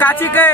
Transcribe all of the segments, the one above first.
काची के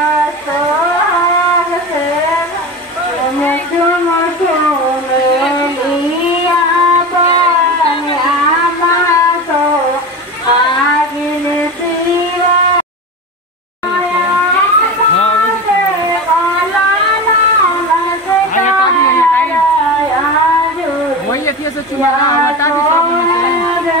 अथी से चुनाव हटा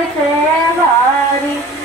दिया